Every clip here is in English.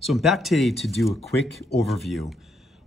So I'm back today to do a quick overview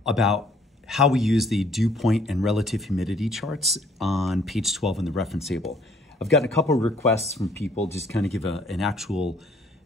about how we use the dew point and relative humidity charts on page 12 in the reference table. I've gotten a couple requests from people just kind of give a, an actual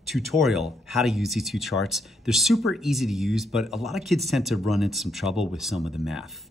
tutorial how to use these two charts. They're super easy to use, but a lot of kids tend to run into some trouble with some of the math.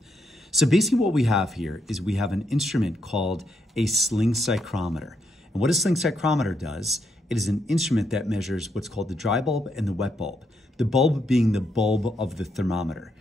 So basically what we have here is we have an instrument called a sling psychrometer. And what a sling psychrometer does, it is an instrument that measures what's called the dry bulb and the wet bulb the bulb being the bulb of the thermometer.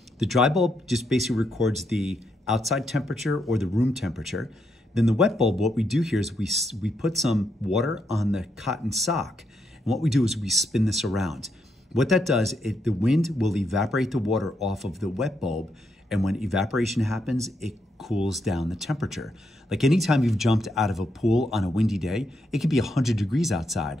The dry bulb just basically records the outside temperature or the room temperature. Then the wet bulb, what we do here is we, we put some water on the cotton sock. And what we do is we spin this around. What that does, it, the wind will evaporate the water off of the wet bulb. And when evaporation happens, it cools down the temperature. Like anytime you've jumped out of a pool on a windy day, it could be 100 degrees outside.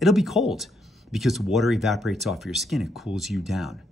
It'll be cold because water evaporates off your skin, it cools you down.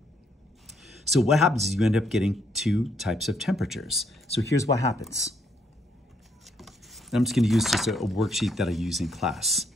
So what happens is you end up getting two types of temperatures. So here's what happens. I'm just gonna use just a, a worksheet that I use in class.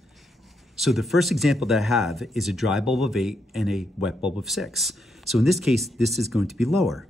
So the first example that I have is a dry bulb of eight and a wet bulb of six. So in this case, this is going to be lower.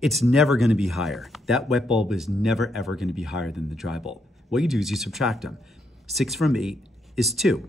It's never gonna be higher. That wet bulb is never ever gonna be higher than the dry bulb. What you do is you subtract them. Six from eight is two.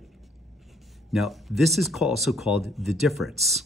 Now, this is also called the difference.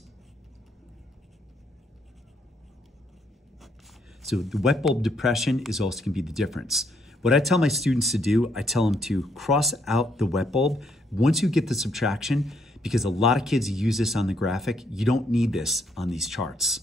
So the wet bulb depression is also to be the difference. What I tell my students to do, I tell them to cross out the wet bulb once you get the subtraction, because a lot of kids use this on the graphic. You don't need this on these charts.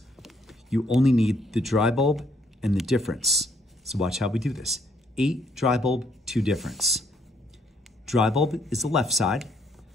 You only need the dry bulb and the difference. So watch how we do this. Eight dry bulb, two difference. Dry bulb is the left side,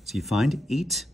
so you find 8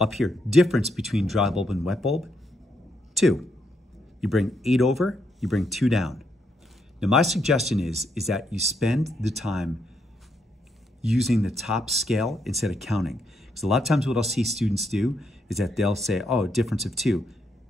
up here. Difference between dry bulb and wet bulb, 2. You bring 8 over, you bring 2 down. Now my suggestion is, is that you spend the time using the top scale instead of counting. Because a lot of times what I'll see students do is that they'll say, oh, difference of 2.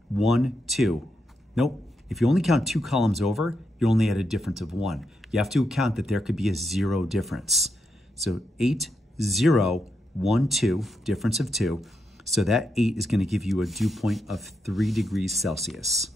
1, 2. Nope. If you only count two columns over, you're only at a difference of 1. You have to account that there could be a 0 difference. So 8, 0, 1, 2, difference of 2. So that 8 is going to give you a dew point of 3 degrees Celsius.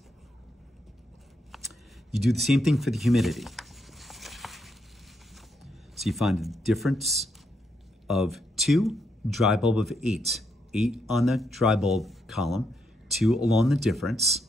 You do the same thing for the humidity. So you find the difference of 2, dry bulb of 8. 8 on the dry bulb column, 2 along the difference.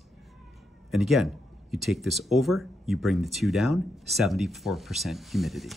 And again, you take this over, you bring the 2 down, 74% humidity.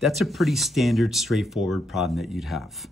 That's a pretty standard, straightforward problem that you'd have.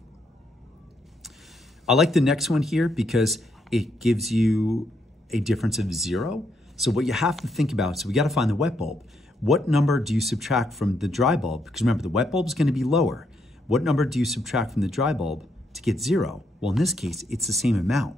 I like the next one here because it gives you a difference of zero. So what you have to think about, so we got to find the wet bulb. What number do you subtract from the dry bulb? Because remember, the wet bulb is going to be lower. What number do you subtract from the dry bulb to get zero? Well, in this case, it's the same amount,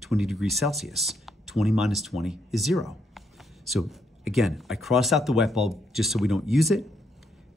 20 degrees Celsius. 20 minus 20 is zero. So again, I cross out the wet bulb just so we don't use it.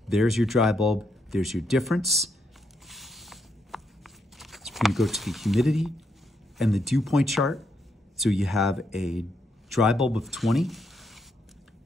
There's your dry bulb. There's your difference. So we're going to go to the humidity and the dew point chart. So you have a dry bulb of 20,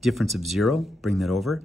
difference of zero, bring that over.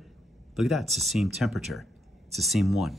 Look at that, it's the same temperature. It's the same one.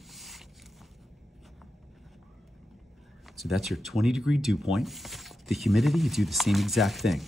So that's your 20 degree dew point. The humidity, you do the same exact thing.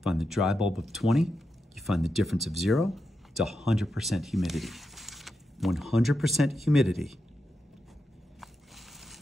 Find the dry bulb of 20, you find the difference of zero, to 100% humidity. 100% humidity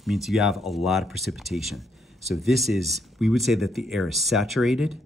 means you have a lot of precipitation. So this is, we would say that the air is saturated.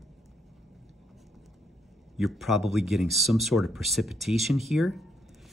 You're probably getting some sort of precipitation here.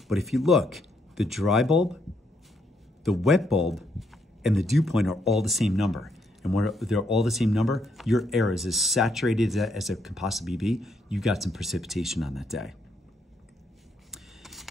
But if you look, the dry bulb, the wet bulb, and the dew point are all the same number. And when they're all the same number, your air is as saturated as it can possibly be. You got some precipitation on that day.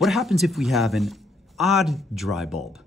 What happens if we have an odd dry bulb?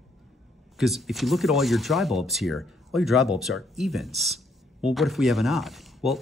Because if you look at all your dry bulbs here, all your dry bulbs are evens. Well, what if we have an odd? Well,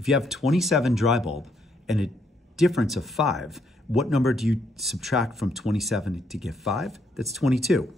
if you have 27 dry bulb and a difference of 5, what number do you subtract from 27 to get 5? That's 22.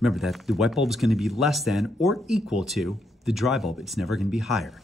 Remember that the wet bulb is going to be less than or equal to the dry bulb. It's never going to be higher.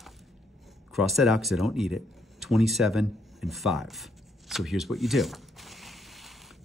Cross that out because I don't need it. 27 and 5. So here's what you do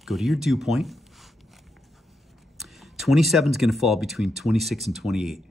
go to your dew point. 27 is going to fall between 26 and 28.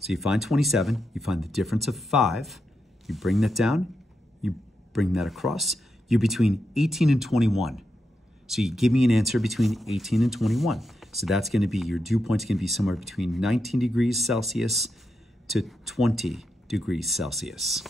So you find 27, you find the difference of 5, you bring that down, you bring that across. You're between 18 and 21. So you give me an answer between 18 and 21. So that's going to be, your dew point's going to be somewhere between 19 degrees Celsius to 20 degrees Celsius.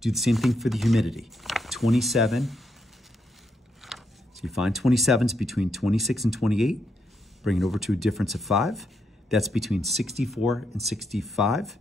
Do the same thing for the humidity. 27, so you find 27 is between 26 and 28, bring it over to a difference of 5. That's between 64 and 65%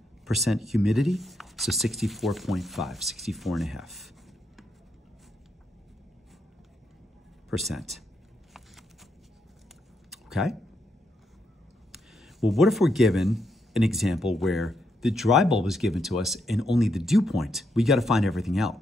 humidity, so 64.5, 64 and a half. Percent. Okay? Well, what if we're given an example where the dry bulb is given to us and only the dew point? We got to find everything out.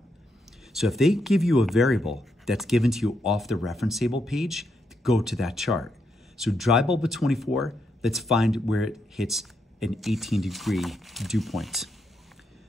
So if they give you a variable that's given to you off the reference table page, go to that chart. So dry bulb at 24, let's find where it hits an 18 degree dew point.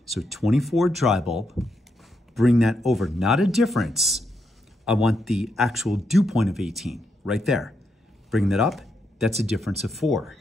So 24 dry bulb, bring that over, not a difference. I want the actual dew point of 18 right there. Bring that up, that's a difference of four.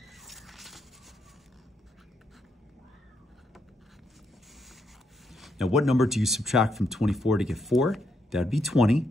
Now, what number do you subtract from 24 to get 4? That'd be 20.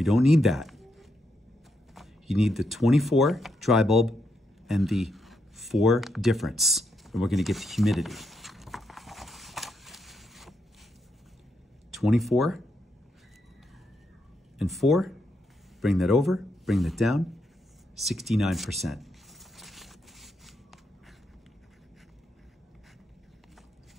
We don't need that. You need the 24 dry bulb and the 4 difference. And we're going to get the humidity. 24 and 4. Bring that over, bring that down. 69%. Let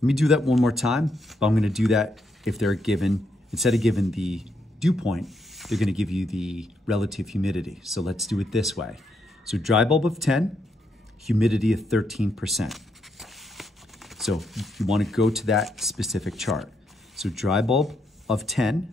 me do that one more time, but I'm gonna do that if they're given, instead of giving the dew point, they're gonna give you the relative humidity. So let's do it this way. So dry bulb of 10, humidity of 13%. So you wanna go to that specific chart. So dry bulb of 10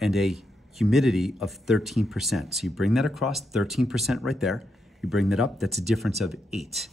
and a humidity of 13%. So you bring that across, 13% right there. You bring that up, that's a difference of eight.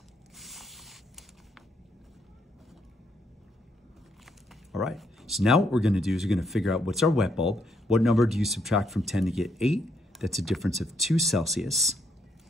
All right, so now what we're gonna do is we're gonna figure out what's our wet bulb. What number do you subtract from 10 to get eight? That's a difference of two Celsius.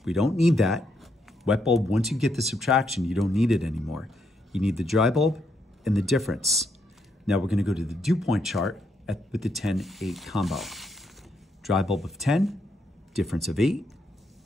We don't need that. Wet bulb, once you get the subtraction, you don't need it anymore. You need the dry bulb and the difference. Now we're gonna go to the dew point chart at, with the 10-8 combo. Dry bulb of 10, difference of 8,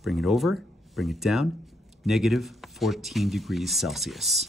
bring it over, bring it down, negative 14 degrees Celsius.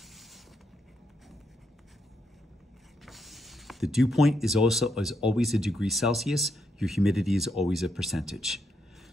The dew point is also is always a degree Celsius. Your humidity is always a percentage.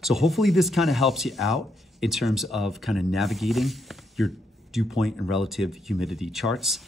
So hopefully this kind of helps you out in terms of kind of navigating your dew point and relative humidity charts.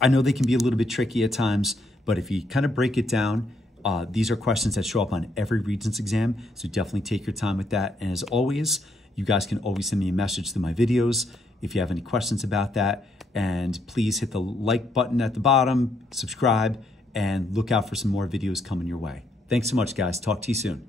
I know they can be a little bit tricky at times, but if you kind of break it down, uh, these are questions that show up on every Regents exam, so definitely take your time with that. And as always, you guys can always send me a message through my videos if you have any questions about that. And please hit the like button at the bottom, subscribe, and look out for some more videos coming your way. Thanks so much, guys. Talk to you soon.